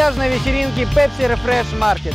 пляжной вечеринки Pepsi Refresh Market.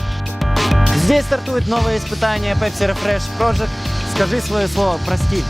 Здесь стартует новое испытание Pepsi Refresh Project. Скажи свое слово «прости».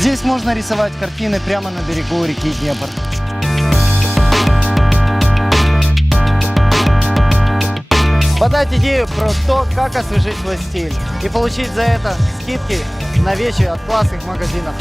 Здесь можно рисовать картины прямо на берегу реки Днепр. Подать идею про то, как освежить свой стиль и получить за это скидки на вещи от классных магазинов.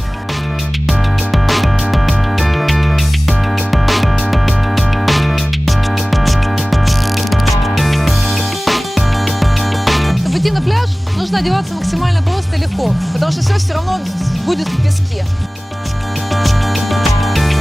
Чтобы идти на пляж, нужно одеваться максимально просто и легко, потому что все все равно будет в песке.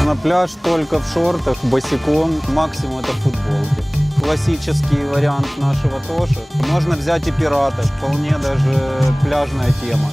На пляж только в шортах, босиком, максимум это футболки. Классический вариант нашего тоже. Можно взять и пирата, вполне даже пляжная тема.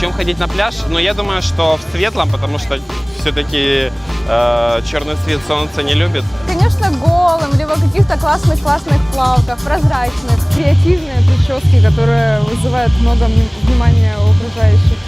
Чем ходить на пляж? Ну, я думаю, что в светлом, потому что все-таки э, черный цвет солнца не любит. Конечно, голым, либо в каких-то классных-классных плавках, прозрачных. Креативные прически, которые вызывают много вни- внимания у окружающих.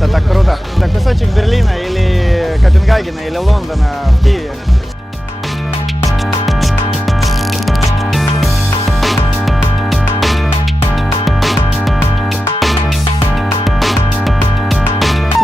Получится так круто. Так кусочек Берлина или Копенгагена или Лондона в Киеве.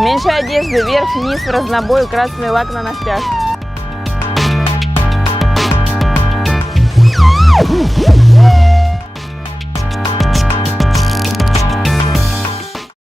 Меньше одежды, вверх-вниз, в разнобой, красный лак на ногтях.